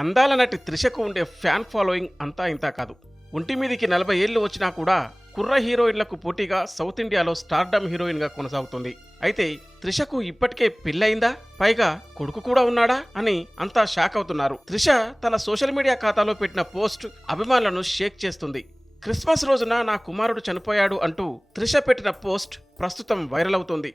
అందాల నటి త్రిషకు ఉండే ఫ్యాన్ ఫాలోయింగ్ అంతా ఇంతా కాదు. ఒంటి మీదికి నలభై ఏళ్ళు వచ్చినా కూడా కుర్ర హీరోయిన్లకు పోటీగా సౌత్ ఇండియాలో స్టార్డమ్ హీరోయిన్గా కొనసాగుతుంది. అయితే త్రిషకు ఇప్పటికే పెళ్ళయిందా? పైగా కొడుకు కూడా ఉన్నాడా? అని అంతా షాక్ అవుతున్నారు. త్రిష తన సోషల్ మీడియా ఖాతాలో పెట్టిన పోస్ట్ అభిమానులను షేక్ చేస్తుంది. క్రిస్మస్ రోజున నా కుమారుడు చనిపోయాడు అంటూ త్రిష పెట్టిన పోస్ట్ ప్రస్తుతం వైరల్ అవుతుంది.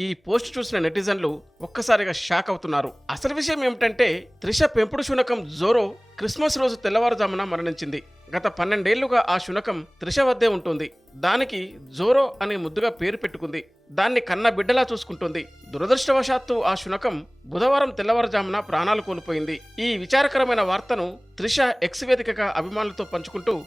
ఈ పోస్ట్ చూసిన నెటిజన్లు ఒక్కసారిగా షాక్ అవుతున్నారు. అసలు విషయం ఏమిటంటే త్రిష పెంపుడు శునకం జోరో క్రిస్మస్ రోజు తెల్లవారుజామున మరణించింది. గత పన్నెండేళ్ళుగా ఆ శునకం త్రిష వద్దే ఉంటుంది. దానికి జోరో అనే ముద్దుగా పేరు పెట్టుకుంది. దాన్ని కన్న బిడ్డలా చూసుకుంటుంది. దురదృష్టవశాత్తు ఆ శునకం బుధవారం తెల్లవారుజామున ప్రాణాలు కోల్పోయింది. ఈ విచారకరమైన వార్తను త్రిష ఎక్స్ వేదికగా అభిమానులతో పంచుకుంటూ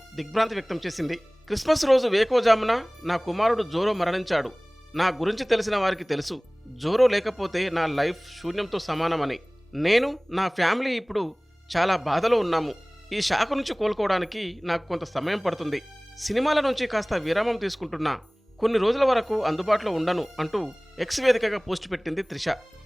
దిగ్భ్రాంతి వ్యక్తం చేసింది. క్రిస్మస్ రోజు వేకోజామున నా కుమారుడు జోరో మరణించాడు. నా గురించి తెలిసిన వారికి తెలుసు. జోరో లేకపోతే నా లైఫ్ శూన్యంతో సమానమని. నేను నా ఫ్యామిలీ ఇప్పుడు చాలా బాధలో ఉన్నాము. ఈ షాక్ నుంచి కోలుకోవడానికి నాకు కొంత సమయం పడుతుంది. సినిమాల నుంచి కాస్త విరామం తీసుకుంటున్నా. కొన్ని రోజుల వరకు అందుబాటులో ఉండను అంటూ ఎక్స్ వేదికగా పోస్ట్ పెట్టింది త్రిష.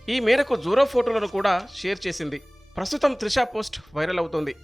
ఈ మేరకు జోరో ఫోటోలను కూడా షేర్ చేసింది. ప్రస్తుతం త్రిష పోస్ట్ వైరల్ అవుతోంది.